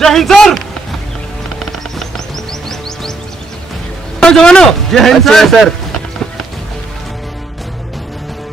जय हिंद सर! जवानों! जय हिंद अच्छा सर।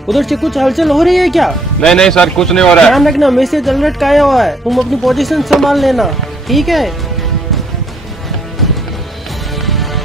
उधर से कुछ हलचल हो रही है क्या? नहीं नहीं सर कुछ नहीं हो रहा है। ध्यान रखना मैसेज अलर्ट का आया हुआ है। तुम अपनी पोजीशन संभाल लेना ठीक है?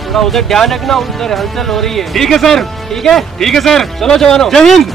थोड़ा उधर ध्यान रखना उधर हलचल हो रही है। ठीक है सर। ठीक है? ठीक है सर। चलो जवानों। जय हिंद।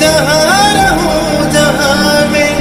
जहाँ रहूँ जहाँ में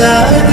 याद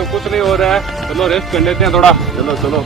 तो कुछ नहीं हो रहा है। चलो रेस्ट कर लेते हैं थोड़ा। चलो चलो।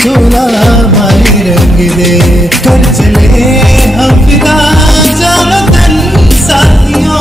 चोला मारी रंग दे कर चले हम साथियों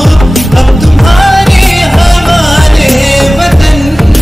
अब तुम्हारे हमारे वतन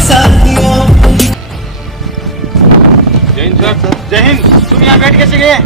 साथियों जय हिंद सर जय हिंद। यहाँ बैठ कैसे गए?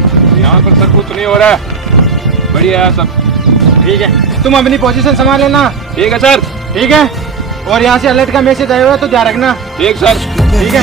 यहाँ पर सर कुछ नहीं हो रहा है। बढ़िया है सब। ठीक है। तुम अपनी पोजीशन संभाल लेना। ठीक है सर ठीक है? और यहाँ से अलर्ट का मैसेज आया हुआ तो ध्यान रखना। ठीक सर ठीक है?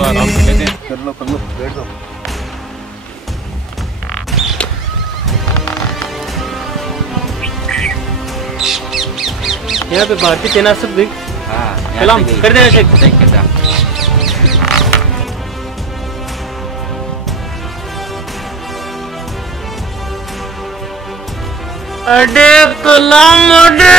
आराम कर लेते कर लो कर लो बैठ दो यहाँ पे भारतीय सेना सब भी सलाम कर देना हमला कर दिया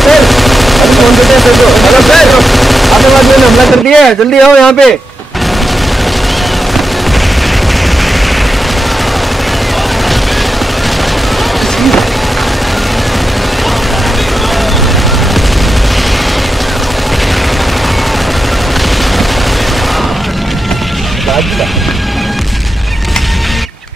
सर। अभी फ़ोन करते हैं? सर। को हेलो ने हमला कर दिया है। जल्दी आओ यहाँ पे।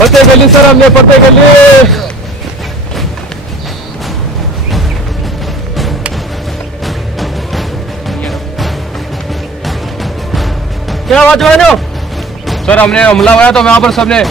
फतेह गली सर, हमने फतेह गली क्या जवानों सर, हमने हमला हुआ तो वहाँ पर सबने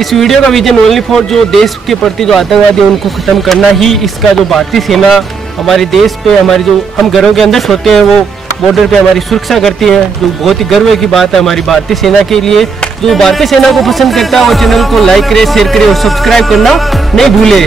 इस वीडियो का विजन ओनली फॉर जो देश के प्रति जो आतंकवादी उनको खत्म करना ही इसका जो भारतीय सेना हमारे देश पे, हमारे जो हम घरों के अंदर सोते हैं, वो बॉर्डर पे हमारी सुरक्षा करती है। जो बहुत ही गर्व की बात है, हमारी भारतीय सेना के लिए जो भारतीय सेना को पसंद करता है, वो चैनल को लाइक करे शेयर करे और सब्सक्राइब करना नहीं भूले।